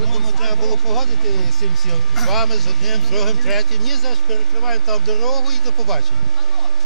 По-моєму, треба було погодити з цим всім, з вами, з одним, з другим, третім. Ні, зараз перекриваємо там дорогу і до побачення.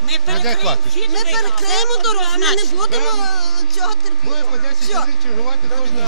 Ми перекриємо? Ми перекриємо дорогу, ми не будемо е, цього терпіти. Буде по 10 Все. чергувати кожну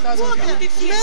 стануть. Ми-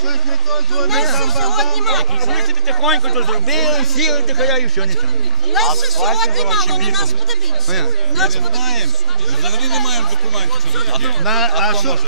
Щось не то, дзвонить там сьогодні мало. Ми собі тихонько то зробили, сіли, тихо, і все, нічого. Нас сьогодні мало, але нас буде більше. Нас буде Маємо. Взагалі не маємо документів, що. На, а що?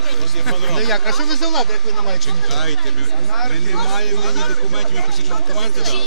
Ну як, а що ви за влада, як ви не маєте нічого? Дайте, ми, ми не маємо нині документів, ми просимо документи дали.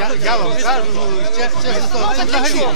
Я, я вам кажу, ну, це, це, це, це взагалі.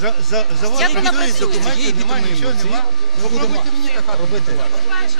За, за, завод вона працює, працює? документів немає, нічого немає. Попробуйте мені так робити.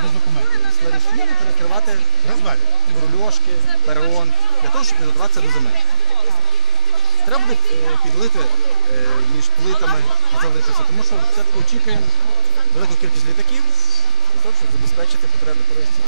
Без документів. Сларисніми перекривати розвалі. рульошки, переон, для того, щоб підготуватися до зими. Треба буде е, підлити е, між плитами, залишитися, тому що все-таки очікуємо велику кількість літаків, для того, щоб забезпечити потреби туристів.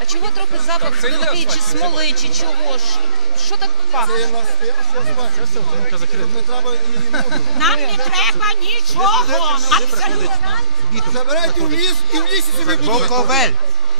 А чого трохи запах такий, чи смоли, чи чого ж? Що так пахне? Зараз ця установка закрита. Нам не треба нічого. Абсолютно. Забирайте в ліс і в лісі собі Буковель.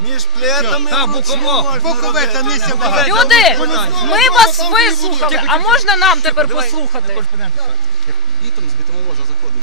Між плетами. Так, Буково. Буковель, там місця багато. Люди, ми вас вислухали, а можна нам тепер послухати? Бітом з бітумовоза заходить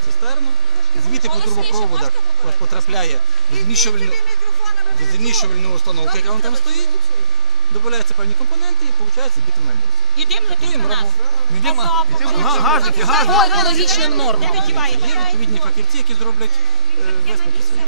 в цистерну, звідти по трубопроводах потрапляє в змішувальну установку, яка вон там стоїть, додаються певні компоненти і виходить бітумна емульсія. До нас. робимо. Газики, газики. По екологічним нормам. Є відповідні фахівці, які зроблять е, висновки свої.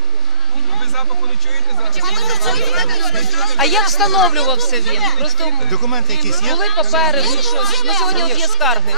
А як встановлювався він? Просто Документи якісь є? були папери, ну щось. Ну сьогодні от є скарги.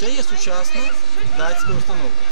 Це є сучасна датська установка.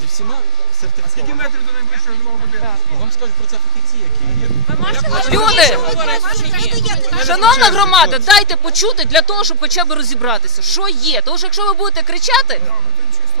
Зі всіма сертифікованими. Я Вам скажу про це фахівці, які є. Люди, шановна громада, дайте почути для того, щоб хоча б розібратися, що є. Тому що якщо ви будете кричати,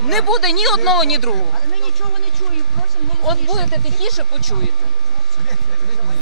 не буде ні одного, ні другого. Ми нічого не чуємо. Просимо От будете тихіше, почуєте.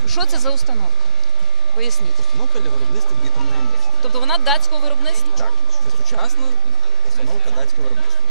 Що це за установка? Поясніть. Установка для виробництва бітумної емульсії. Тобто вона датського виробництва? Так, це сучасна установка датського виробництва.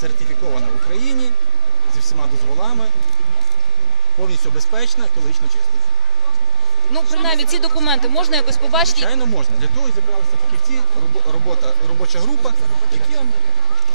Сертифікована в Україні зі всіма дозволами, повністю безпечна, екологічно чиста. Ну, принаймні, ці документи можна якось побачити. Звичайно, можна. Для того і зібралися фахівці, робота, робоча група, які вам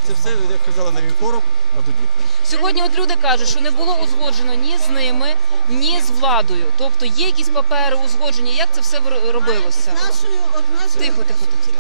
це все, як казали на вівторок, дадуть відповідь. Сьогодні от люди кажуть, що не було узгоджено ні з ними, ні з владою. Тобто є якісь папери узгодження, як це все робилося? Нашою, нашою. Тихо, тихо, тихо.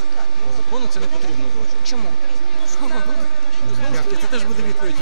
По закону це не потрібно узгоджувати. Чому? Це теж буде відповідь.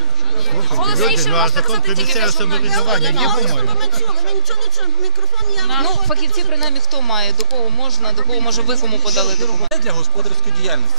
Голосніше можна казати тільки те, що ми самоврядування є, по-моєму. Ми чули, ми нічого не чуємо. Мікрофон я Ну, фахівці, принаймні, хто має, до кого можна, до кого може ви кому подали документи. Це для господарської діяльності.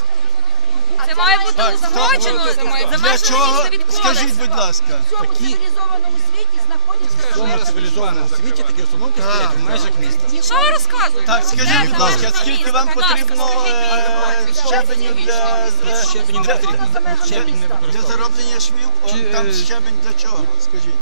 Це має бути узгоджено. Це має Для чого? Скажіть, будь ласка. в цьому цивілізованому світі знаходяться. В цьому цивілізованому світі такі установки стоять в межах міста. Що ви розказуєте? Так, скажіть, будь ласка, скільки вам потрібно е, щебеню для, для, Щебені не потрібно. Щебень не для зароблення швів? О, Там щебень для чого? Скажіть.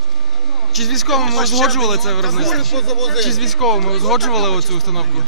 Чи з військовими узгоджували це виробництво? Чи з військовими узгоджували оцю установку?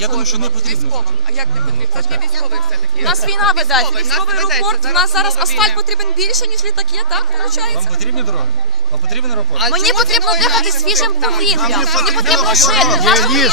Я думаю, що не потрібно. Військовим. А як не потрібно? Це ж не військовий все-таки. У нас війна ведеться, Військовий, аеропорт. У нас зараз асфальт потрібен більше, ніж літаки, так виходить? Вам потрібні дороги? Вам потрібен аеропорт? Мені потрібно дихати свіжим повітрям. Мені потрібно жити. Є ліс.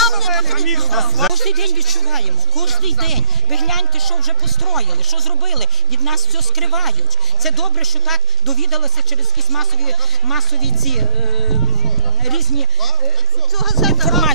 Кожний день відчуваємо, кожний день. Ви гляньте, що вже построїли, що зробили. Від нас все скривають. Це добре, що так довідалися через якісь масові, масові ці е, різні е, Цю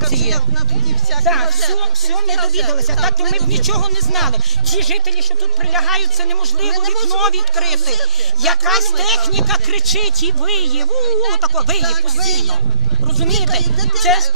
всякі Так, все, все ми довідалися. Так, то ми б нічого не знали. Ті жителі, що тут прилягають, це неможливо вікно відкрити. Якась техніка кричить і виє, у тако виє постійно. Розумієте? Це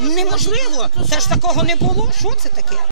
неможливо. Це ж такого не було. Що це таке?